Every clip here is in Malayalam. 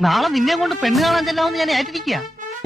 നാളെ നിന്നെ കൊണ്ട് പെണ്ണ് കാണാൻ ചെല്ലാമെന്ന് ഞാൻ ഏറ്റിരിക്കുക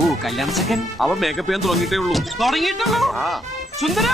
ഓ കല്യാണ സെക്കൻ അവൻ മേക്കപ്പ് ചെയ്യാൻ തുടങ്ങിയിട്ടേ ഉള്ളൂ. തുടങ്ങിയിട്ടുള്ളൂ? സുന്ദര!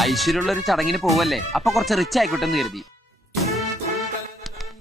ഐശ്വര്യമുള്ള ഒരു ചടങ്ങിന് പോവല്ലേ? അപ്പൊ കുറച്ച് റിച്ച് ആയിക്കോട്ടെ എന്ന് കരുതി.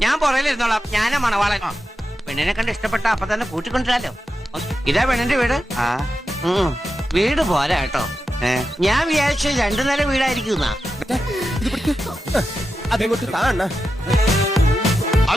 ഞാൻ പുറകിലിരുന്നോളാം. ഞാനാ മണവാളൻ. പെണ്ണിനെ കണ്ട് ഇഷ്ടപ്പെട്ട അപ്പൊ തന്നെ കൂട്ടിക്കൊണ്ടിരാലോ ഇതാ പെണ്ണിന്റെ വീട്. ആ. ഉം. വീട് പോരാ കേട്ടോ. ഞാൻ വിചാരിച്ചു രണ്ടു നില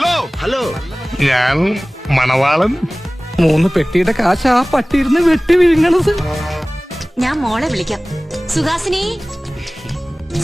വീടായിരിക്കും ഞാൻ മണവാളൻ. മൂന്ന് പെട്ടിയുടെ കാശ് ആ പട്ടിയിരുന്ന് വെട്ടി വിഴുങ്ങണത്. ഞാൻ മോളെ വിളിക്കാം. സുഹാസിനി?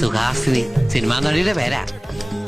സുഹാസിനി സിനിമാ നടിയുടെ പേരാ.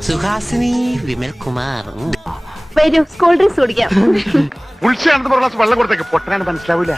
സുഹാസിനി വിമൽ കുമാർ. വരൂ സ്കൂൾ ഡ്രിങ്ക്സ് കുടിക്കാം. ഉൾച്ചയാണെന്ന് പറഞ്ഞ വെള്ളം കൊടുത്തേക്ക്. പൊട്ടനാണ് മനസ്സിലാവൂല.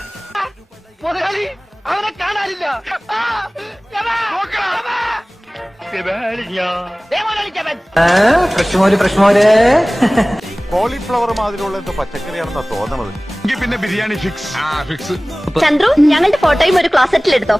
കോളിഫ്ലവർ മാതിരിയുള്ള എന്തോ പച്ചക്കറിയാണെന്നാ തോന്നണത്. എനിക്ക് പിന്നെ ബിരിയാണി ഫിക്സ്. ആ ഫിക്സ്. ചന്ദ്രു ഞങ്ങളുടെ ഫോട്ടോയും ഒരു ക്ലോസറ്റിൽ എടുത്തോ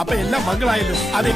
അപ്പൊ എല്ലാം മംഗളായല്ലോ. അതെ